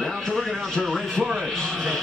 Now to ring announcer Ray Flores.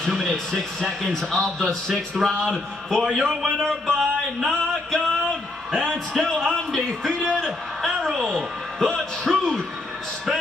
2 minutes 6 seconds of the sixth round for your winner by knockout and still undefeated Errol, the Truth Spence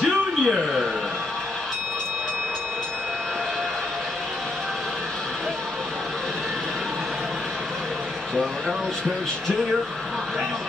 Jr. So Errol Spence Jr.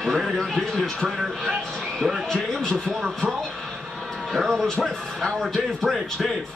remaining on team, his trainer Derek James, a former pro. Errol is with our Dave Briggs. Dave.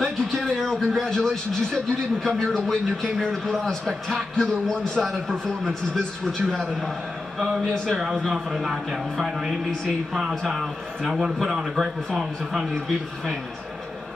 Thank you, Kenny Errol. Congratulations. You said you didn't come here to win. You came here to put on a spectacular one-sided performance. Is this what you had in mind? Um, yes, sir. I was going for the knockout. I'm fighting on NBC prime time, and I want to put on a great performance in front of these beautiful fans.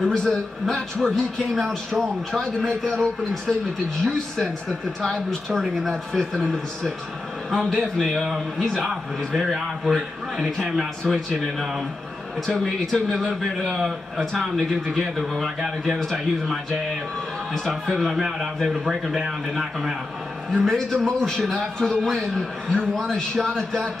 It was a match where he came out strong, tried to make that opening statement. Did you sense that the tide was turning in that fifth and into the sixth? Um, definitely. Um, he's awkward. He's very awkward, and it came out switching, and um, it took me it took me a little bit of, of time to get together. But when I got together, started using my jab and started filling him out, I was able to break him down and knock him out. You made the motion after the win. You want a shot at that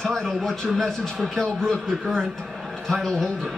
title. What's your message for Kell Brook, the current title holder?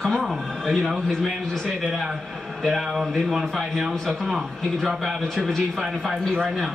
Come on, you know his manager said that I that I um, didn't want to fight him, so come on, he can drop out of Triple G fight and fight me right now.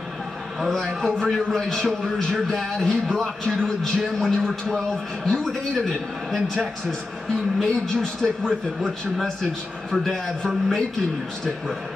All right, over your right shoulder is your dad. He brought you to a gym when you were 12. You hated it in Texas. He made you stick with it. What's your message for dad for making you stick with it?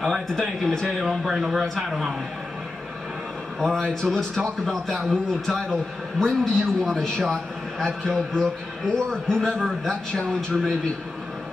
I'd like to thank him and tell him I'm bringing the world title home. All right, so let's talk about that world title. When do you want a shot at Kell Brook or whomever that challenger may be?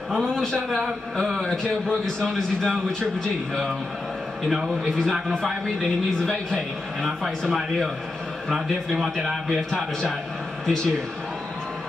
Um, I want to shout out uh, Kell Brook as soon as he's done with Triple G. Um, you know, if he's not going to fight me, then he needs to vacate, and I fight somebody else. But I definitely want that IBF title shot this year.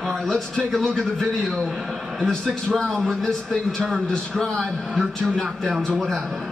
All right, let's take a look at the video in the sixth round when this thing turned. Describe your two knockdowns and what happened.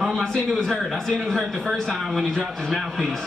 Um, I seen he was hurt. I seen was hurt the first time when he dropped his mouthpiece.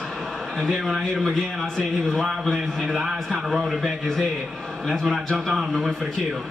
And then when I hit him again, I seen he was wobbling and his eyes kind of rolled back his head. And that's when I jumped on him and went for the kill.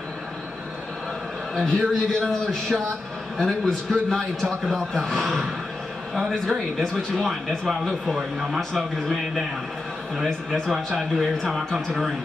And here you get another shot, and it was good night. Talk about that. Oh, that's great. That's what you want. That's what I look for. You know, my slogan is man down. You know, that's, that's what I try to do every time I come to the ring.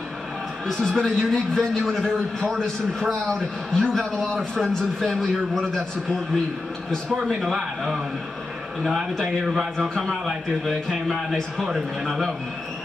This has been a unique venue and a very partisan crowd. You have a lot of friends and family here. What did that support mean? The support meant a lot. Um, you know, I didn't think everybody's gonna come out like this, but they came out and they supported me, and I love them.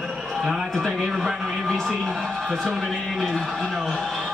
And I'd like to thank everybody on NBC for tuning in and, you know,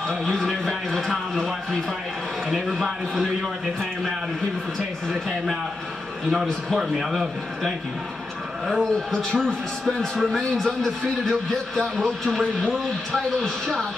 uh, using their valuable time to watch me fight, and everybody from New York that came out, and people from Texas that came out, you know, to support me. I love it. Thank you. Errol, the truth, Spence remains undefeated. He'll get that welterweight world title shot.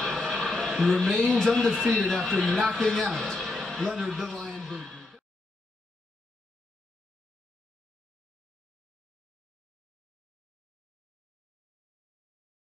He remains undefeated after knocking out Leonard the Lion Bundu.